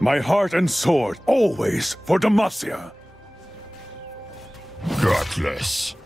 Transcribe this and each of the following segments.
My heart and sword, always for Demacia. Gutless.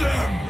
them!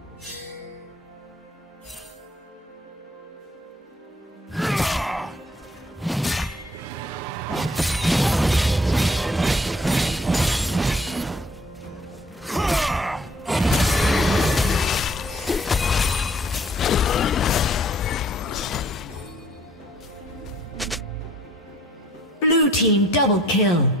Team double kill.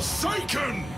Killing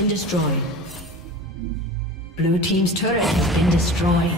been destroyed. Blue Team's turret has been destroyed.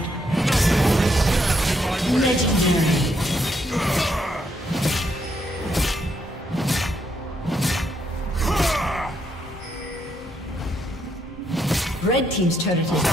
Legendary. Red Team's turret has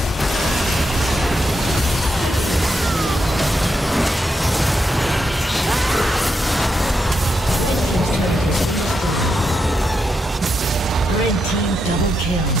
Double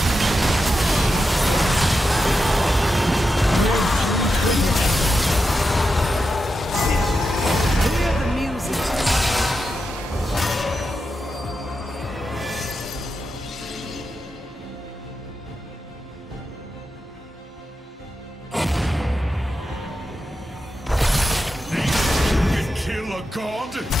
Soldiers!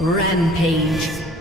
Rampage.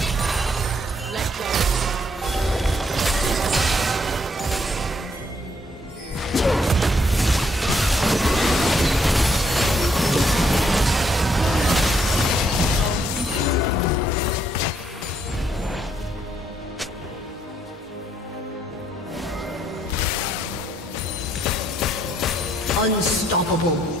Unstoppable.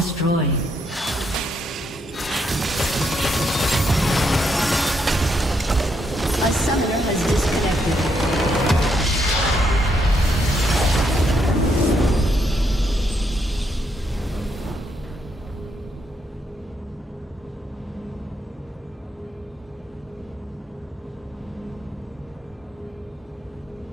Destroyed.